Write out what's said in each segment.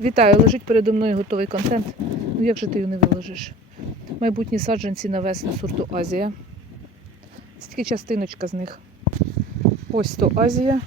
Вітаю, лежить передо мною готовий контент. Ну як же ти його не виложиш? Майбутні саджанці на весну сорту Азія. Це тільки частиночка з них. Ось то Азія,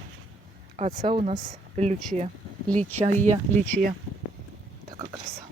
а це у нас лючія. Лічія, лічія. Така краса.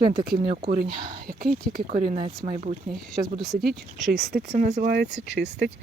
Гляньте, який в нього корінь. Який тільки корінець майбутній. Зараз буду сидіти, чистить це називається, чистить,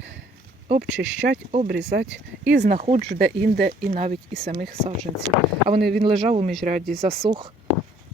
обчищать, обрізати. І знаходжу де-інде, і навіть і самих саджанців. А вони, він лежав у міжряді, засох,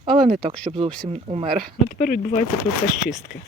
але не так, щоб зовсім умер. Ну тепер відбувається процес чистки.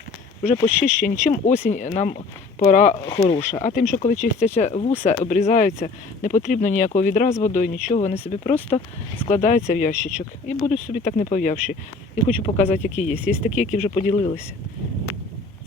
Вже почищені, чим осінь нам пора хороша. А тим, що коли чистяться вуса, обрізаються, не потрібно ніякого відра з водою, нічого, вони собі просто складаються в ящичок і будуть собі так не пов'явші. І хочу показати, які є. Є такі, які вже поділилися.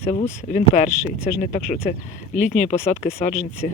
Це вуз, він перший. Це ж не так, що це літньої посадки саджанці.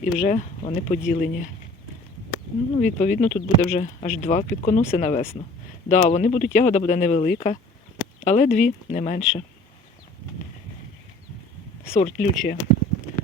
І вже вони поділені. Ну, відповідно, тут буде вже аж два квітконоси на весну. Да, вони будуть, ягода буде невелика, але дві, не менше. Сорт лючія.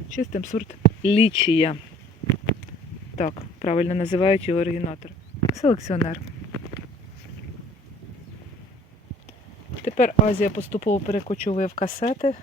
Чистим сорт лічія. Так, правильно називають його оригінатор. Селекціонер. Тепер Азія поступово перекочує в касети.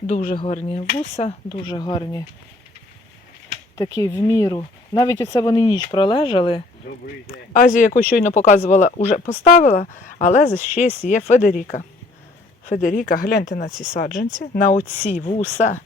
Дуже гарні вуса, дуже гарні. Такі в міру. Навіть оце вони ніч пролежали. Азія, яку щойно показувала, вже поставила, але ще є Федеріка. Федеріка, гляньте на ці саджанці, на оці вуса.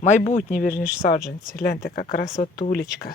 Майбутні, вірніш, саджанці. Гляньте, яка красотулечка.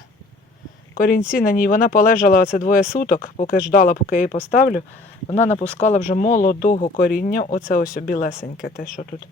Корінці на ній, вона полежала оце двоє суток, поки ждала, поки я її поставлю. Вона напускала вже молодого коріння. Оце ось білесеньке, те, що тут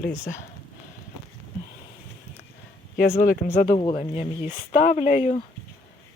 лізе. Я з великим задоволенням її ставляю.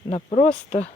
На просто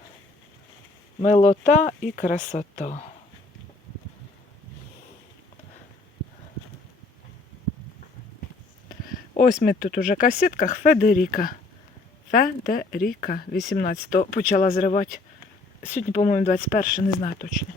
милота і красота. Ось ми тут уже касетках Федеріка. Федеріка. 18-го почала зривати. Сьогодні, по-моєму, 21 не знаю точно.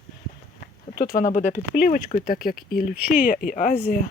Тут вона буде під плівочкою, так як і Лючія, і Азія,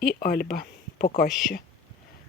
і Альба. Поки ще.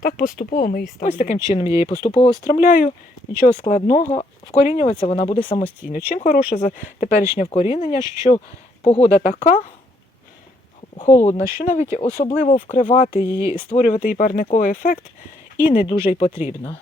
Так поступово ми її ставимо. Ось таким чином я її поступово стромляю. Нічого складного. Вкорінюватися вона буде самостійно. Чим хороше за теперішнє вкорінення, що погода така холодна, що навіть особливо вкривати її, створювати їй парниковий ефект і не дуже й потрібно.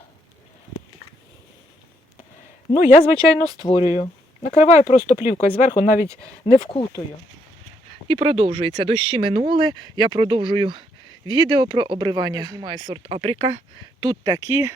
Ну, я, звичайно, створюю. Накриваю просто плівкою зверху, навіть не вкутую. І продовжується. Дощі минули. Я продовжую відео про обривання. Я знімаю сорт Апріка. Тут такі.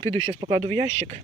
Піду зараз покладу в ящик.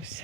Ось.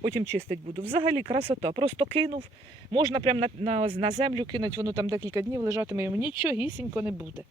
Потім чистить буду. Взагалі красота. Просто кинув. Можна прямо на, на, на землю кинути, воно там декілька днів лежатиме, йому нічогісінько не буде.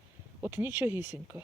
От нічогісінько.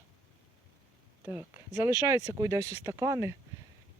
Так, залишаються койде ось стакани.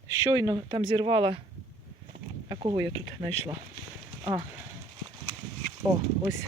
Щойно там зірвала. А кого я тут знайшла? А. О, ось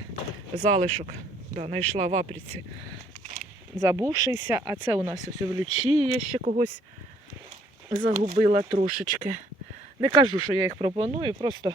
залишок. Да, знайшла в апріці. Забувшися, а це у нас ось у лючі є ще когось загубила трошечки. Не кажу, що я їх пропоную, просто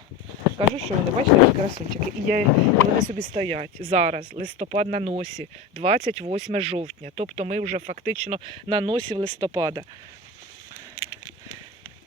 кажу, що вони, бачите, які красунчики. І, я, і вони собі стоять зараз, листопад на носі, 28 жовтня. Тобто ми вже фактично на носі в листопада.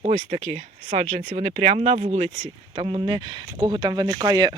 Ось такі саджанці, вони прямо на вулиці. Там не, в кого там виникає.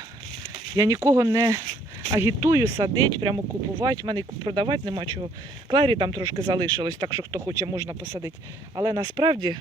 Я нікого не агітую садити, прямо купувати. В мене продавати нема чого. Клері там трошки залишилось, так що хто хоче, можна посадити. Але насправді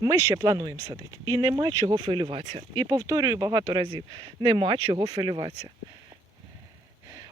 ми ще плануємо садити. І нема чого хвилюватися. І повторюю багато разів: нема чого хвилюватися.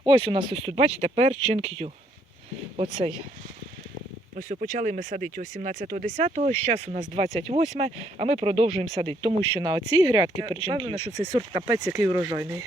Ось у нас ось тут, бачите, перчинк'ю. Оцей. Ось почали ми садити о 17.10, зараз у нас 28, а ми продовжуємо садити, тому що на оцій грядки перчинки. Впевнена, що цей сорт капець, який урожайний.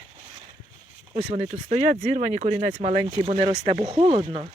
Ось вони тут стоять, зірвані, корінець маленький, бо не росте, бо холодно.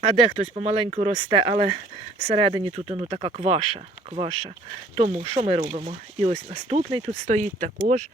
А де хтось помаленьку росте, але всередині тут ну, така кваша, кваша. Тому що ми робимо? І ось наступний тут стоїть також.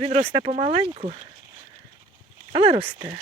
Він росте помаленьку, але росте.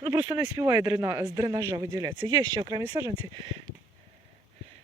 Ну просто не співає дрена, з дренажа виділятися. Є ще окремі саджанці,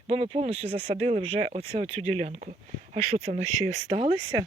бо ми повністю засадили вже оце, оцю ділянку. А що це в нас ще й осталося?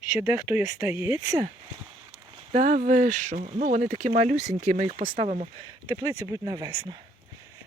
Ще дехто й остається? Та ви що? Ну, вони такі малюсінькі, ми їх поставимо в теплиці, будь на весну.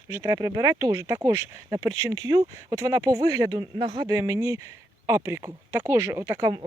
вже треба прибирати. Теж, також на перчинкю, от вона по вигляду нагадує мені апріку. Також отака,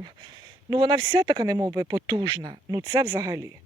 ну вона вся така немов би потужна. Ну це взагалі.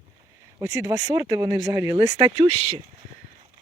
Оці два сорти, вони взагалі листатющі.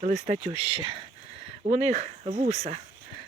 Листатющі. У них вуса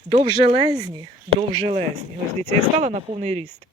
довжелезні, довжелезні. Ось дивіться, я стала на повний ріст.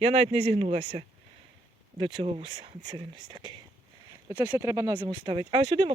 Я навіть не зігнулася до цього вуса. Це він ось такий. Оце все треба на зиму ставити. А сюди ми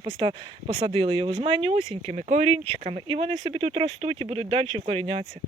посадили його з манюсінькими корінчиками, і вони собі тут ростуть і будуть далі вкорінятися.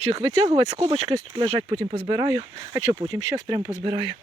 Їх витягувати, скобочки тут лежать, потім позбираю. А що потім? Щас прямо позбираю.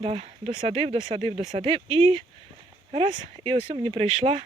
Да, досадив, досадив, досадив і раз, і ось мені прийшла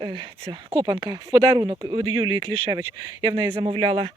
е, ця копанка в подарунок від Юлії Клішевич. Я в неї замовляла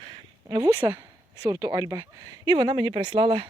вуса сорту Альба, і вона мені прислала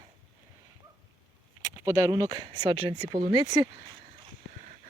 в подарунок саджанці полуниці.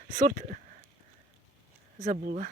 Сорт забула.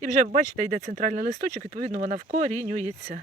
І вже, бачите, йде центральний листочок, відповідно, вона вкорінюється.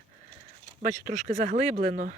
Бачу, трошки заглиблено.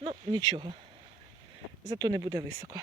Ну, нічого. Зато не буде високо.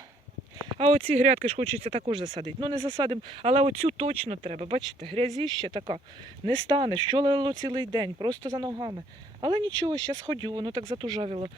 А оці грядки ж хочеться також засадити. Ну, не засадимо, але оцю точно треба. Бачите, грязіще така. Не стане, що лило цілий день, просто за ногами. Але нічого, ще сходю, воно так затужавіло.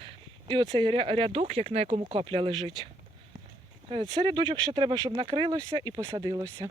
І оцей рядок, як на якому капля лежить. е, Це рядочок ще треба, щоб накрилося і посадилося.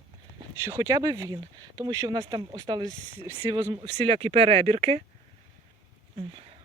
Що хоча б він. Тому що в нас там остались всі, всілякі перебірки.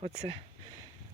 Оце.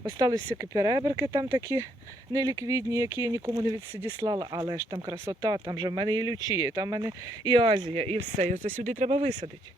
Остались всякі перебірки там такі неліквідні, які я нікому не відсидіслала, але ж там красота, там же в мене і лючія, там в мене і Азія, і все. І оце сюди треба висадити.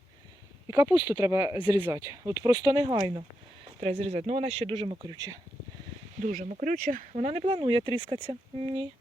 І капусту треба зрізати. От просто негайно треба зрізати. Ну вона ще дуже мокрюча. Дуже мокрюча. Вона не планує тріскатися. Ні.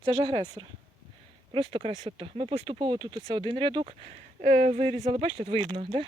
Це ж агресор. Просто красота. Ми поступово тут оце один рядок е, вирізали. Бачите, видно, да?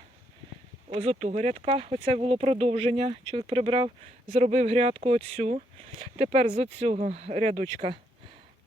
З отого рядка. Оце було продовження. Чоловік прибрав, зробив грядку оцю. Тепер з оцього рядочка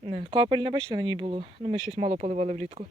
е, капельне, бачите, на ній було. Ну, ми щось мало поливали влітку.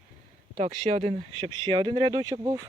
Так, ще один, щоб ще один рядочок був.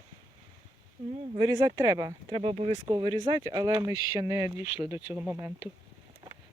Ну, вирізати треба. Треба обов'язково вирізати, але ми ще не дійшли до цього моменту.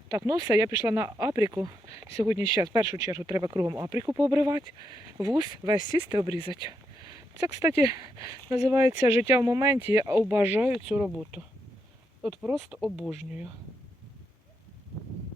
Так, ну все, я пішла на апріку. Сьогодні ще в першу чергу треба кругом апріку пообривати, вуз весь сісти обрізати. Це, кстати, називається життя в моменті. Я обожаю цю роботу. От просто обожнюю.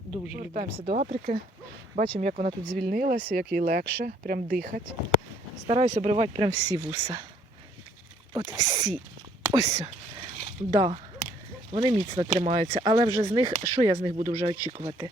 Дуже Повертаємося до априки. Бачимо, як вона тут звільнилася, як їй легше, прям дихати. Стараюсь обривати прям всі вуса. От всі. Ось. Да. Вони міцно тримаються, але вже з них, що я з них буду вже очікувати?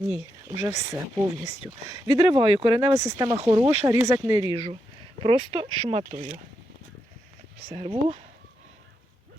Ні, вже все, повністю. Відриваю, коренева система хороша, різати не ріжу. Просто шматую. Все, рву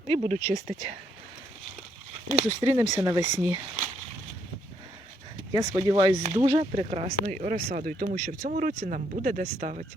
і буду чистити. І зустрінемося навесні. Я сподіваюся, з дуже прекрасною розсадою, тому що в цьому році нам буде де ставити.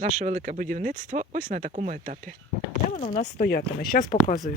Наше велике будівництво ось на такому етапі. Де воно в нас стоятиме? Зараз показую.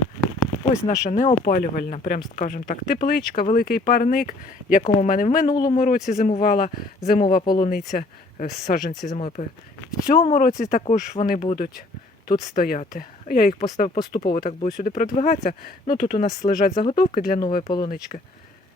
Ось наша неопалювальна, прям скажемо так, тепличка, великий парник, в якому в мене в минулому році зимувала зимова полуниця, е, саджанці зимової. В цьому році також вони будуть тут стояти. Я їх поступово так буду сюди продвигатися. Ну тут у нас лежать заготовки для нової полунички.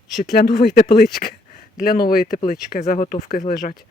Чи для нової теплички. Для нової теплички заготовки лежать.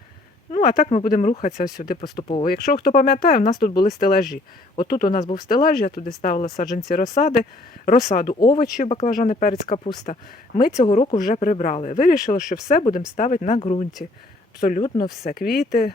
Ну, а так ми будемо рухатися сюди поступово. Якщо хто пам'ятає, у нас тут були стелажі. Отут у нас був стелаж, я туди ставила саджанці розсади, розсаду овочі, баклажани, перець, капуста. Ми цього року вже прибрали. Вирішили, що все будемо ставити на ґрунті. Абсолютно все. Квіти.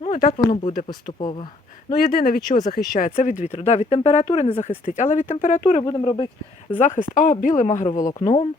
Ну і так воно буде поступово. Ну, єдине, від чого захищає, це від вітру. Да, від температури не захистить, але від температури будемо робити захист а, білим агроволокном.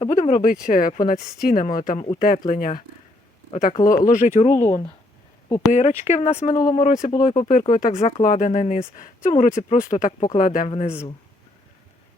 Будемо робити е, понад стінами там утеплення. Отак ложить рулон пупирочки. В нас в минулому році було і пупиркою так закладений низ. В цьому році просто так покладемо внизу.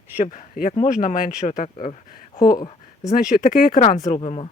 Щоб як можна менше отак, е, хо, значить, такий екран зробимо.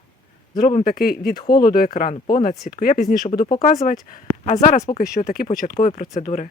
Зробимо такий від холоду екран понад сітку. Я пізніше буду показувати, а зараз поки що такі початкові процедури.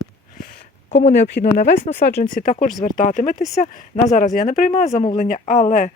Кому необхідно на весну саджанці, також звертатиметеся. На зараз я не приймаю замовлення, але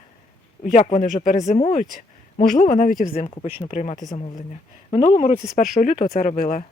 як вони вже перезимують, можливо, навіть і взимку почну приймати замовлення. Минулому році з 1 лютого це робила.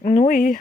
Ну і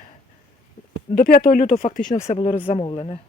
до 5 лютого фактично все було роззамовлене.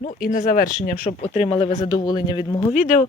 Ну і на завершення, щоб отримали ви задоволення від мого відео,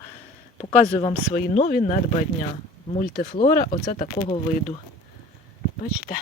показую вам свої нові надбання. Мультифлора, оце такого виду. Бачите?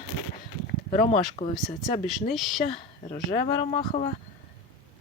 Ромашкова вся. Ця більш нижча, рожева ромахова.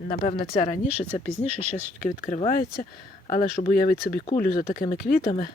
Напевно, ця раніше, ця пізніше, зараз все-таки відкривається. Але щоб уявити собі кулю за такими квітами,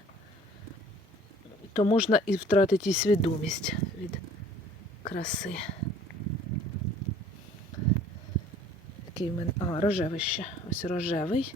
то можна і втратити і свідомість від краси. Такий в мене. А, рожевий ще. Ось рожевий.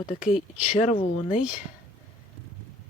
Отакий червоний,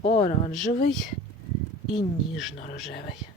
оранжевий і ніжно-рожевий.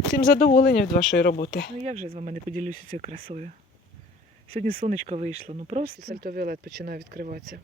Всім задоволення від вашої роботи. Ну як же з вами не поділюся цією красою? Сьогодні сонечко вийшло, ну просто сальтовіолет починає відкриватися.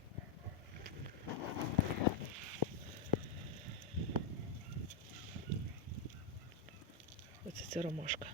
Оце ця ромашка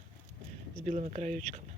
з білими краючками.